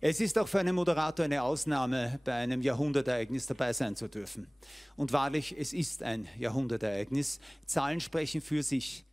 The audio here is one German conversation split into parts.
Es ist auch für einen Moderator eine Ausnahme, bei einem Jahrhundertereignis dabei sein zu dürfen. Und wahrlich, es ist ein Jahrhundertereignis. Zahlen sprechen für sich.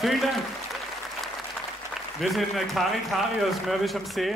Vielen Dank. Wir sind Kari Kari aus Mörbisch am See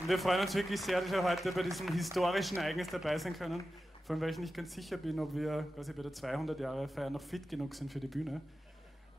und wir freuen uns wirklich sehr, dass wir heute bei diesem historischen Ereignis dabei sein können. Vor allem, weil ich nicht ganz sicher bin, ob wir quasi bei der 200-Jahre-Feier noch fit genug sind für die Bühne.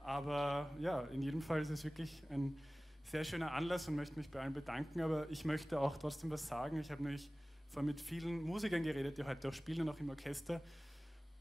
Aber ja, in jedem Fall ist es wirklich ein sehr schöner Anlass und möchte mich bei allen bedanken. Aber ich möchte auch trotzdem was sagen. Ich habe nämlich vor mit vielen Musikern geredet, die heute auch spielen und auch im Orchester.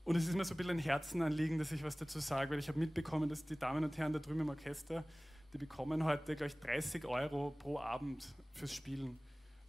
Und es ist mir so ein bisschen ein Herzenanliegen, dass ich was dazu sage, weil ich habe mitbekommen, dass die Damen und Herren da drüben im Orchester, die bekommen heute gleich 30 Euro pro Abend fürs Spielen.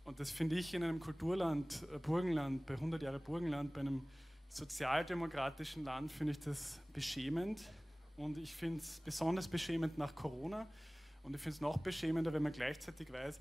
Und das finde ich in einem Kulturland, äh, Burgenland, bei 100 Jahre Burgenland, bei einem sozialdemokratischen Land, finde ich das beschämend. Und ich finde es besonders beschämend nach Corona. Und ich finde es noch beschämender, wenn man gleichzeitig weiß,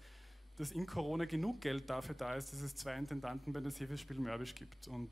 dass in Corona genug Geld dafür da ist, dass es zwei Intendanten bei der Seefeldspiel Mörbisch gibt. Und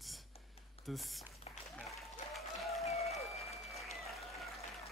das. Ja.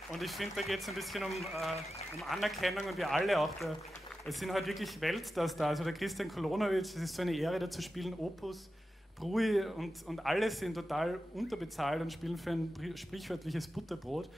Und ich finde, da geht es ein bisschen um, äh, um, Anerkennung und wir alle auch. Der, es sind halt wirklich Weltstars da. Also der Christian Kolonowitsch, es ist so eine Ehre, da zu spielen. Opus, Brui und, und alle sind total unterbezahlt und spielen für ein sprichwörtliches Butterbrot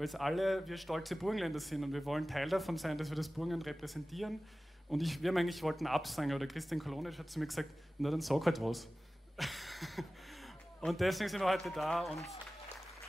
weil es alle wir stolze Burgenländer sind und wir wollen Teil davon sein, dass wir das Burgenland repräsentieren. Und ich, wir haben eigentlich wollten absagen, aber Christian Kolonisch hat zu mir gesagt, na dann sag halt was. und deswegen sind wir heute da und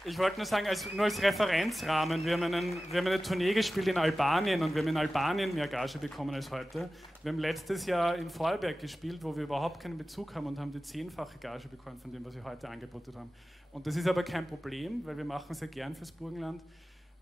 ich wollte nur sagen, als, nur als Referenzrahmen, wir haben, einen, wir haben eine Tournee gespielt in Albanien und wir haben in Albanien mehr Gage bekommen als heute. Wir haben letztes Jahr in Vorarlberg gespielt, wo wir überhaupt keinen Bezug haben und haben die zehnfache Gage bekommen von dem, was wir heute angeboten haben. Und das ist aber kein Problem, weil wir machen sehr gern fürs Burgenland.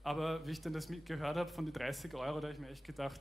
Aber wie ich dann das gehört habe von den 30 Euro, da habe ich mir echt gedacht,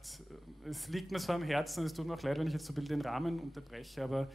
äh, es liegt mir so am Herzen, es tut mir auch leid, wenn ich jetzt so ein bisschen den Rahmen unterbreche, aber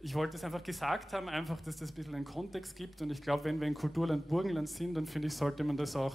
ich wollte es einfach gesagt haben, einfach, dass das ein bisschen einen Kontext gibt. Und ich glaube, wenn wir in Kulturland Burgenland sind, dann finde ich, sollte man das auch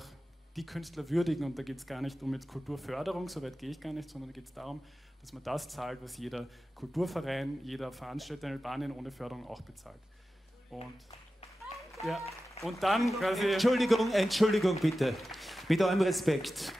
die Künstler würdigen. Und da geht es gar nicht um jetzt Kulturförderung, so weit gehe ich gar nicht, sondern da geht es darum, dass man das zahlt, was jeder Kulturverein, jeder Veranstalter in Albanien ohne Förderung auch bezahlt. Und, ja, und dann quasi. Entschuldigung, Entschuldigung bitte. Mit eurem Respekt.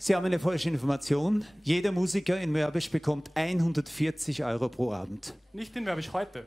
Sie haben eine falsche Information. Jeder Musiker in Mörbisch bekommt 140 Euro pro Abend. Nicht in Mörbisch, heute.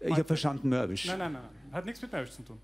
Ich habe verstanden Mörbisch. Nein, nein, nein. Hat nichts mit Mörbisch zu tun.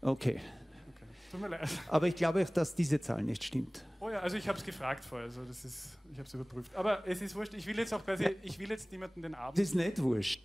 Okay. okay. Tut mir leid. Aber ich glaube, dass diese Zahl nicht stimmt. Oh ja, also ich habe es gefragt vorher, also das ist, ich habe es überprüft. Aber es ist wurscht, ich will jetzt auch quasi, ich will jetzt niemanden den Abend... Das ist nicht wurscht.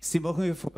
Sie machen ja vor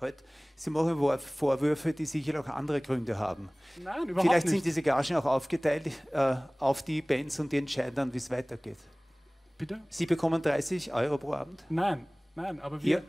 halt, Sie machen Vorwürfe, die sicher auch andere Gründe haben. Nein, überhaupt Vielleicht nicht. sind diese Gagen auch aufgeteilt äh, auf die Bands und die entscheiden dann, wie es weitergeht. Bitte? Sie bekommen 30 Euro pro Abend? Nein, nein, aber wir,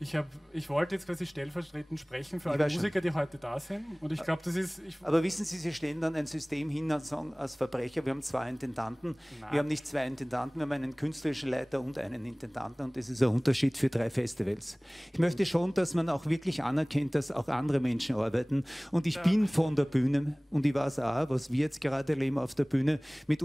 ich, hab, ich wollte jetzt quasi stellvertretend sprechen für alle Musiker, die heute da sind. Und ich glaube, das ist. Aber wissen Sie, Sie stellen dann ein System hin als Verbrecher. Wir haben zwei Intendanten. Nein. Wir haben nicht zwei Intendanten, wir haben einen künstlerischen Leiter und einen Intendanten. Und das ist ein Unterschied für drei Festivals. Ich möchte schon, dass man auch wirklich anerkennt, dass auch andere Menschen arbeiten. Und ich ja. bin von der Bühne und ich weiß auch, was wir jetzt gerade erleben auf der Bühne mit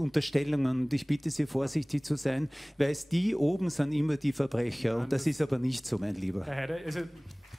Unterstellungen. Und ich bitte Sie, vorsichtig zu sein, weil es die oben sind immer die Verbrecher. Und das ist aber nicht so, mein Lieber. Herr Heider, also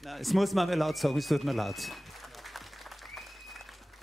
Nein, es muss man mal laut sagen, es tut mir leid.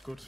Gut.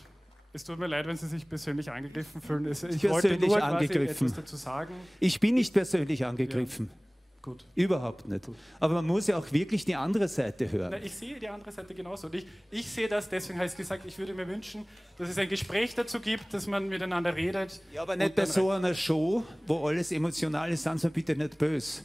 Es tut mir leid, wenn Sie sich persönlich angegriffen fühlen. ich persönlich wollte nur angegriffen. etwas dazu sagen. Ich bin nicht persönlich angegriffen. Ja. Gut. Überhaupt nicht. Gut. Aber man muss ja auch wirklich die andere Seite hören. Na, ich sehe die andere Seite genauso. Und ich, ich sehe das, deswegen habe ich gesagt, ich würde mir wünschen, dass es ein Gespräch dazu gibt, dass man miteinander redet. Ja, aber nicht bei so einer Show, wo alles emotional ist, seien Sie bitte nicht böse.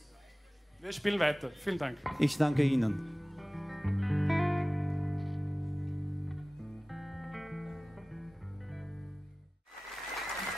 Wir spielen weiter. Vielen Dank. Ich danke Ihnen.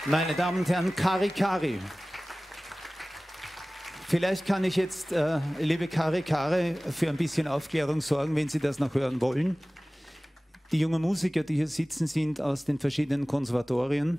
Meine Damen und Herren, Kari Kari. Vielleicht kann ich jetzt, äh, liebe Kari Kari, für ein bisschen Aufklärung sorgen, wenn Sie das noch hören wollen. Die jungen Musiker, die hier sitzen, sind aus den verschiedenen Konservatorien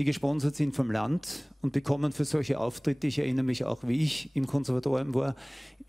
die gesponsert sind vom Land und bekommen für solche Auftritte, ich erinnere mich auch, wie ich im Konservatorium war,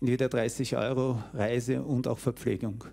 entweder 30 Euro Reise und auch Verpflegung.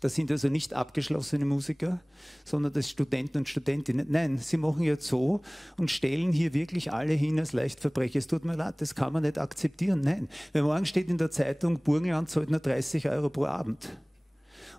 Das sind also nicht abgeschlossene Musiker, sondern das Studenten und Studentinnen. Nein, sie machen jetzt so und stellen hier wirklich alle hin als Leichtverbrecher. Es tut mir leid, das kann man nicht akzeptieren. Nein, weil morgen steht in der Zeitung, Burgenland zahlt nur 30 Euro pro Abend.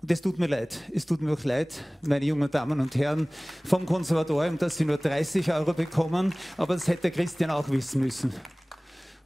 Und es tut mir leid, es tut mir auch leid, meine jungen Damen und Herren vom Konservatorium, dass Sie nur 30 Euro bekommen, aber das hätte Christian auch wissen müssen.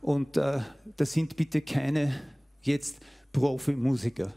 Und äh, das sind bitte keine jetzt Profimusiker.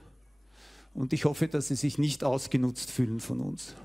Und ich hoffe, dass Sie sich nicht ausgenutzt fühlen von uns.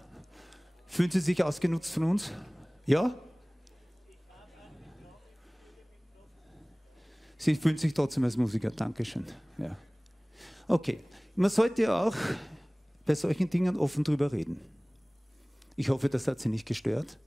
Fühlen Sie sich ausgenutzt von uns? Ja? Sie fühlen sich trotzdem als Musiker. Dankeschön. Ja. Okay. Man sollte ja auch bei solchen Dingen offen drüber reden. Ich hoffe, das hat Sie nicht gestört.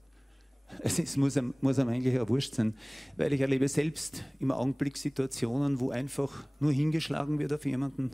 Es muss, einem, muss einem eigentlich auch wurscht sein, weil ich erlebe selbst im Augenblick Situationen, wo einfach nur hingeschlagen wird auf jemanden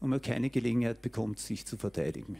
und man keine Gelegenheit bekommt, sich zu verteidigen.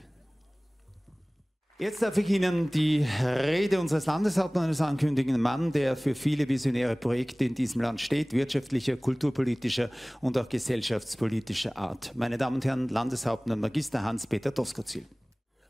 Jetzt darf ich Ihnen die Rede unseres Landeshauptmanns ankündigen, Mann, der für viele visionäre Projekte in diesem Land steht, wirtschaftlicher, kulturpolitischer und auch gesellschaftspolitischer Art. Meine Damen und Herren, Landeshauptmann Magister Hans-Peter Doskozil.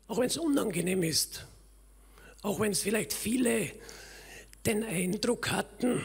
Auch wenn es unangenehm ist, auch wenn es vielleicht viele den Eindruck hatten,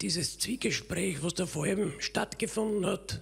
dieses Zwiegespräch, was da vor allem stattgefunden hat,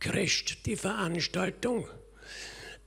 crasht die Veranstaltung.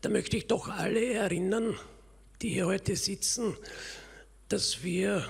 Da möchte ich doch alle erinnern, die hier heute sitzen, dass wir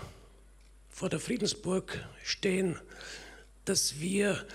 vor der Friedensburg stehen, dass wir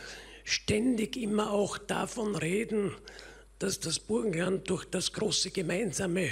ständig immer auch davon reden, dass das Burgenland durch das große Gemeinsame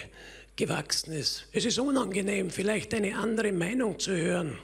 gewachsen ist. Es ist unangenehm, vielleicht eine andere Meinung zu hören.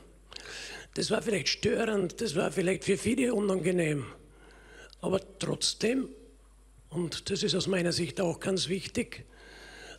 Das war vielleicht störend, das war vielleicht für viele unangenehm. Aber trotzdem, und das ist aus meiner Sicht auch ganz wichtig,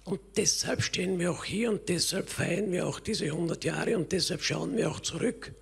und deshalb stehen wir auch hier und deshalb feiern wir auch diese 100 Jahre und deshalb schauen wir auch zurück.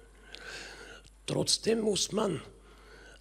Trotzdem muss man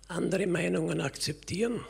andere Meinungen akzeptieren.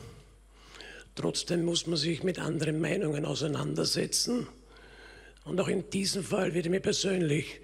Trotzdem muss man sich mit anderen Meinungen auseinandersetzen. Und auch in diesem Fall werde ich mich persönlich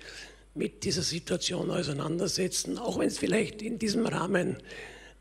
mit dieser Situation auseinandersetzen, auch wenn es vielleicht in diesem Rahmen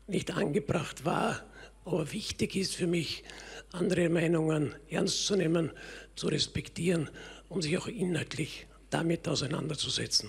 nicht angebracht war, aber wichtig ist für mich, andere Meinungen ernst zu nehmen, zu respektieren und sich auch inhaltlich damit auseinanderzusetzen.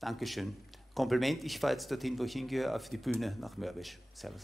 Dankeschön. Kompliment, ich fahre jetzt dorthin, wo ich hingehöre, auf die Bühne nach Mörbisch. Servus.